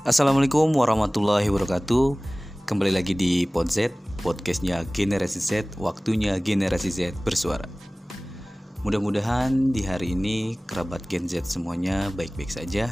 Assalamualaikum warahmatullahi wabarakatuh. Kembali lagi di Pod Z Podcastnya Generasi Z Waktunya Generasi Z bersuara. Mudah-mudahan di hari ini Kerabat Gen Z semuanya baik-baik saja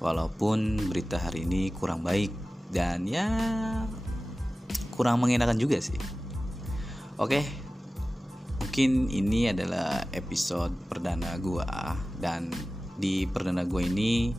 Walaupun berita hari ini kurang baik Dan ya Kurang mengenakan juga sih. Oke Mungkin ini adalah episode perdana gua. Dan di perdana gua ini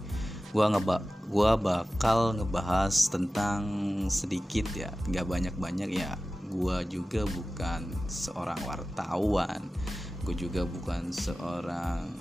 gua ngeba gua bakal ngebahas tentang sedikit ya nggak banyak banyak ya. Gua juga bukan seorang wartawan. Gue juga bukan seorang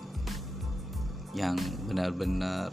yang benar-benar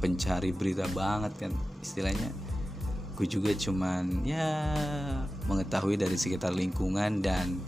pencari berita banget kan istilahnya. Gue juga cuman ya mengetahui dari sekitar lingkungan dan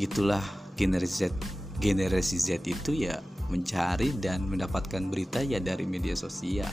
gitulah generasi Z generasi Z itu ya mencari dan mendapatkan berita ya dari media sosial.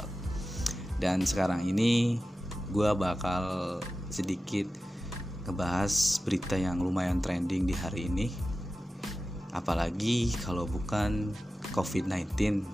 Dan sekarang ini gue bakal sedikit ngebahas berita yang lumayan trending di hari ini. Apalagi kalau bukan COVID-19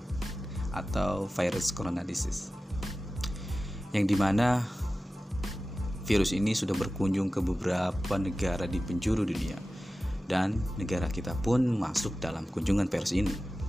atau virus corona disease. Yang di mana virus ini sudah berkunjung ke beberapa negara di penjuru dunia. Dan negara kita pun masuk dalam kunjungan virus ini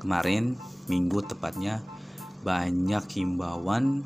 kemarin minggu tepatnya banyak himbauan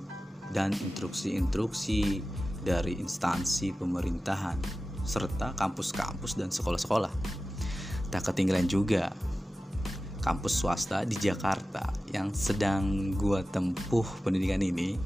dan instruksi-instruksi dari instansi pemerintahan serta kampus-kampus dan sekolah-sekolah. Tak ketinggalan juga kampus swasta di Jakarta yang sedang gua tempuh pendidikan ini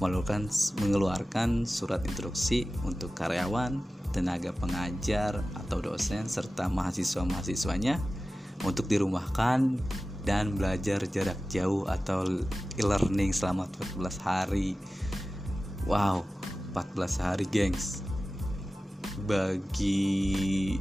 melakukan mengeluarkan surat instruksi untuk karyawan, tenaga pengajar atau dosen serta mahasiswa-mahasiswanya untuk dirumahkan dan belajar jarak jauh atau e-learning selama 14 hari. Wow, 14 hari, gengs. Bagi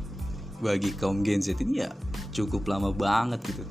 bagi kaum Gen Z ini ya cukup lama banget gitu.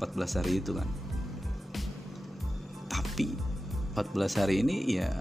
14 hari itu kan. Tapi 14 hari ini ya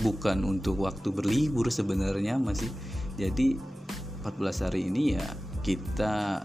bukan untuk waktu berlibur sebenarnya masih. Jadi 14 hari ini ya kita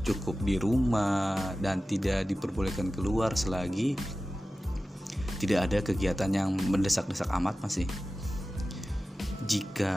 cukup di rumah dan tidak diperbolehkan keluar selagi tidak ada kegiatan yang mendesak-desak amat masih jika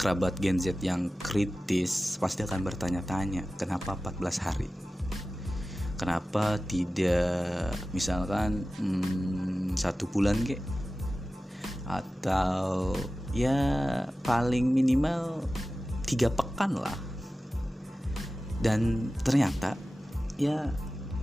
kerabat Gen Z yang kritis pasti akan bertanya-tanya kenapa 14 hari? Kenapa tidak misalkan hmm, satu bulan ke atau ya paling minimal tiga pekan lah dan ternyata ya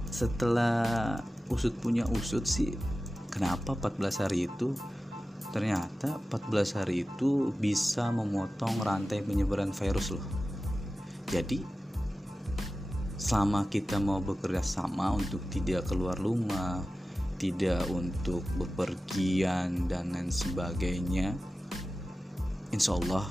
setelah usut punya usut sih kenapa 14 hari itu? Ternyata 14 hari itu bisa memotong rantai penyebaran virus loh. Jadi selama kita mau bekerja sama untuk tidak keluar rumah tidak untuk bepergian dan lain sebagainya insya Allah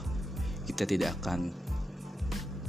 kita tidak akan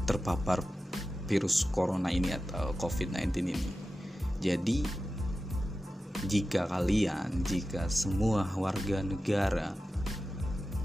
terpapar virus corona ini atau COVID-19 ini. Jadi jika kalian, jika semua warga negara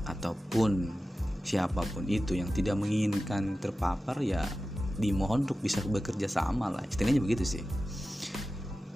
ataupun siapa pun itu yang tidak menginginkan terpapar ya dimohon untuk bisa bekerja sama lah. Istilahnya begitu sih.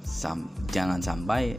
Sam, jangan sampai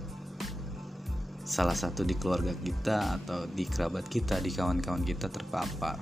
salah satu di keluarga kita atau di kerabat kita di kawan-kawan kita terpapar.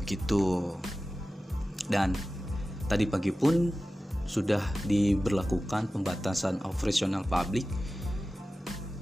Begitu dan Tadi pagi pun sudah diberlakukan pembatasan operasional publik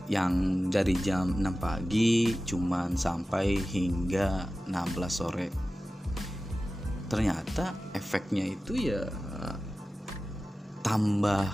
yang dari jam 6 pagi cuman sampai hingga 16 sore. Ternyata efeknya itu ya tambah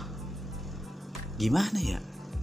gimana ya?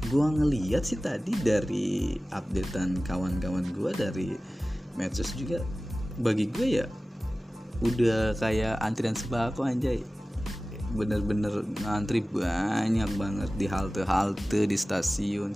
Gua ngeliat sih tadi dari updatean kawan-kawan gua dari medsos juga bagi gue ya udah kayak antrian sembako anjay. Bener-bener ngantri banyak banget di halte-halte di stasiun.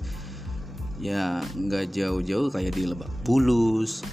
Ya nggak jauh-jauh kayak di Lebak Bulus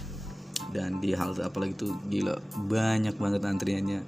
dan di halte apalagi tuh gila banyak banget antriannya.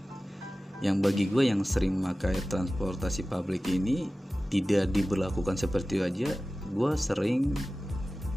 Yang bagi gue yang sering pakai transportasi publik ini tidak diberlakukan seperti itu aja gue sering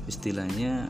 istilahnya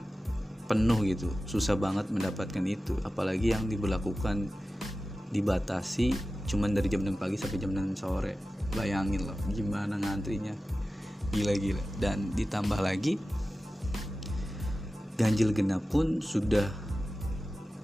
penuh gitu susah banget mendapatkan itu. Apalagi yang diberlakukan dibatasi cuman dari jam 6 pagi sampai jam 6 sore. Bayangin loh gimana ngantrinya. Gila-gila. Dan ditambah lagi ganjil genap pun sudah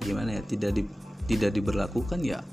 gimana ya tidak di, tidak diberlakukan ya.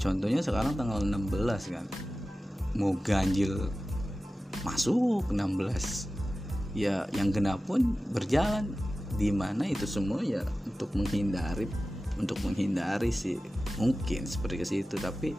Contohnya sekarang tanggal 16 kan. Mau ganjil masuk 16 ya yang genap pun berjalan. Di mana itu semua ya untuk menghindari untuk menghindari sih. Mungkin seperti ke situ tapi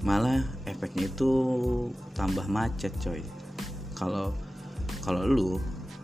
malah efeknya itu tambah macet coy. Kalau kalau lu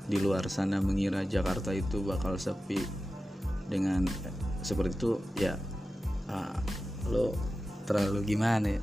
di luar sana mengira Jakarta itu bakal sepi dengan seperti itu ya uh, lo terlalu gimana ya?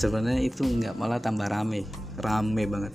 Sebenarnya itu nggak malah tambah rame. Rame banget.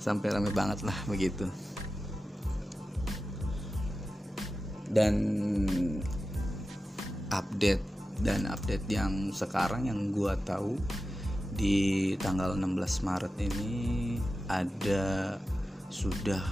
Sampai rame banget lah begitu dan update dan update yang sekarang yang gua tahu di tanggal 16 Maret ini ada sudah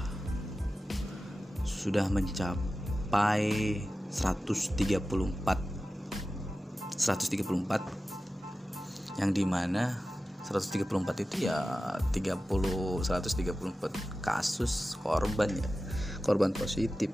sudah mencapai 134 134 yang di mana 134 itu ya 30 134 kasus korban ya korban positif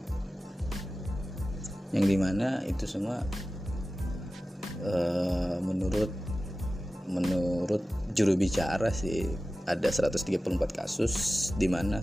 yang di mana itu semua uh, menurut menurut juru bicara sih ada 134 kasus di mana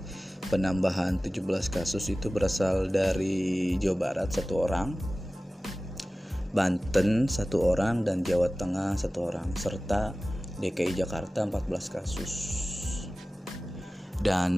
penambahan 17 kasus itu berasal dari Jawa Barat satu orang, Banten satu orang dan Jawa Tengah satu orang serta DKI Jakarta 14 kasus. Dan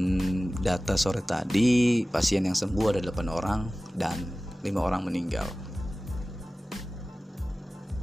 data sore tadi pasien yang sembuh ada 8 orang dan 5 orang meninggal.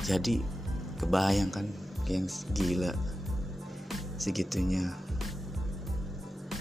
Jadi kebayangkan yang gila. Segitunya.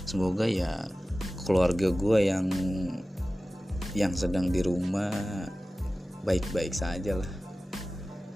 Semoga ya keluarga gue yang yang sedang di rumah baik-baik saja lah.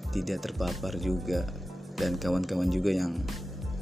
Tidak terpapar juga. Dan kawan-kawan juga yang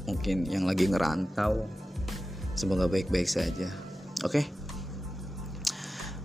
mungkin yang lagi ngerantau. Semoga baik-baik saja. Oke? okay?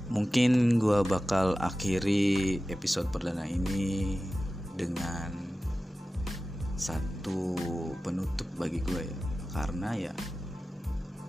Mungkin gue bakal akhiri episode perdana ini dengan satu penutup bagi gue ya. Karena ya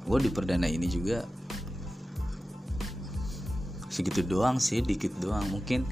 gue di perdana ini juga segitu doang sih dikit doang. Mungkin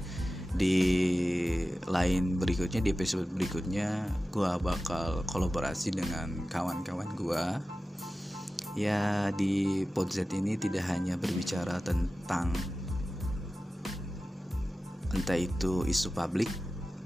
di lain berikutnya di episode berikutnya gue bakal kolaborasi dengan kawan-kawan gue ya di podcast ini tidak hanya berbicara tentang entah itu isu publik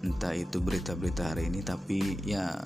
entah itu berita-berita hari ini tapi ya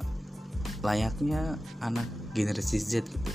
layaknya anak generasi Z gitu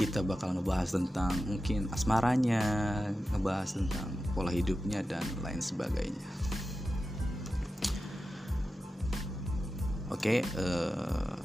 kita bakal ngebahas tentang mungkin asmaranya, ngebahas tentang pola hidupnya dan lain sebagainya. Oke, uh,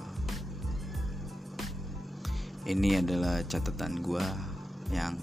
ini adalah catatan gue yang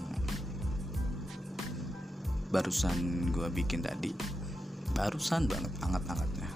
barusan gue bikin tadi, barusan banget, hangat-hangatnya.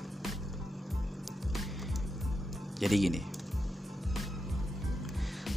Jadi gini,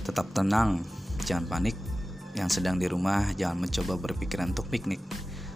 tetap tenang jangan panik. Yang sedang di rumah jangan mencoba berpikiran untuk piknik.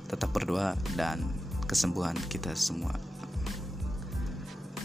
Tetap berdoa dan kesembuhan kita semua.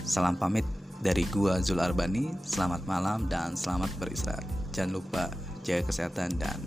Salam pamit dari gua Zul Arbani. Selamat malam dan selamat beristirahat. Jangan lupa jaga kesehatan dan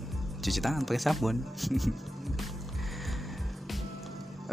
cuci tangan pakai sabun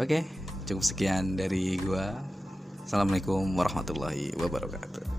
oke cukup sekian dari gua. Assalamualaikum warahmatullahi wabarakatuh